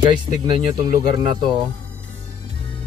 Guys, tignan nyo tong lugar na to.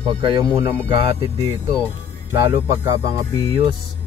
Pag kayo muna maghahatid dito, lalo pagka mga Bios,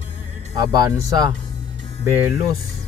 Avanza, Velos.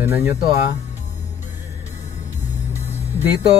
Tignan nyo to ha. Dito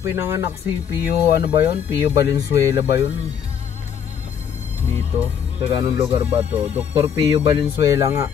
pinanganak si Pio, ano ba yon? Pio Valenzuela ba yun? Dito. Teka, anong lugar ba to? Dr. Pio Valenzuela nga.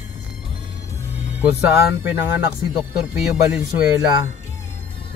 Kung saan pinanganak si Dr. Pio Valenzuela.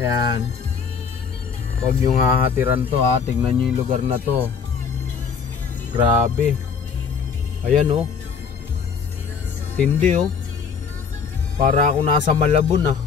Yan. Huwag nyo nga hatiran to ha. Tingnan nyo yung lugar na to. Grabe. Ayan oh. Tindi oh. Para ako nasa Malabon ah.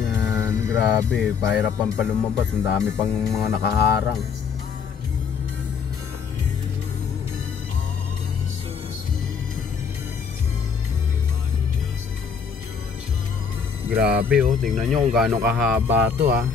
Yan, grabe. Pahirapan pa lumabas. Ang dami pang mga nakaharang. Grabe oh, tingnan nyo kung gaano kahaba to ah.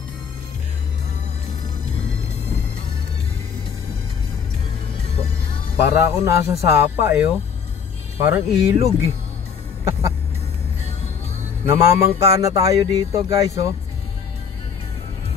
Pa- Para ako nasa sapa eh oh. Parang ilog eh. Namamangka na tayo dito guys oh.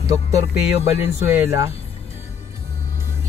Dr. Pio Valenzuela.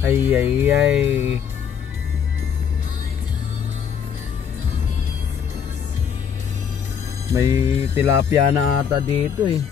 Ay ay ay. May tilapia na ata dito eh.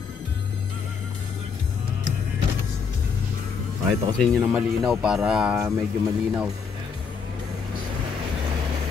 Pakita ko sa inyo na malinaw para medyo malinaw.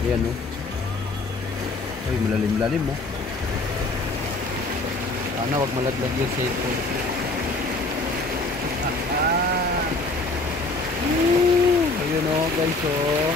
Ayan oh. Ay, malalim-lalim oh. Sana wag malaglag yung cellphone. Ah. Ayun oh guys oh.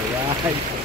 Ayan.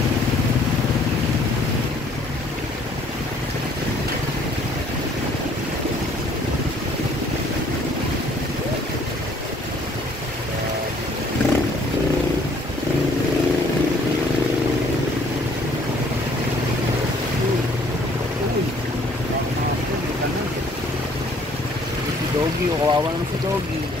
Doggy, oh, kawawa naman si Doggy.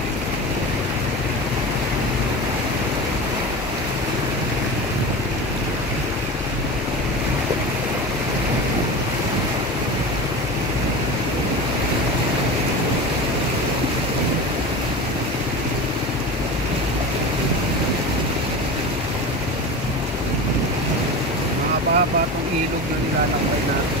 that.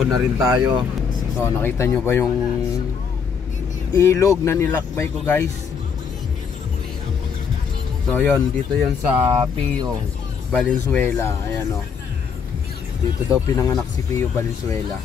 Magdadahon na rin tayo. So, nakita nyo ba yung ilog na nilakbay ko guys? So, yon Dito yon sa Pio, Valenzuela. Ayan o. Dito daw pinanganak si Pio Valenzuela.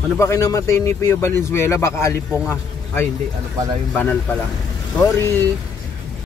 Ano ba kinamatay ni Pio Valenzuela? Baka alipong ah. Ay, hindi. Ano pala yung banal pala. Sorry.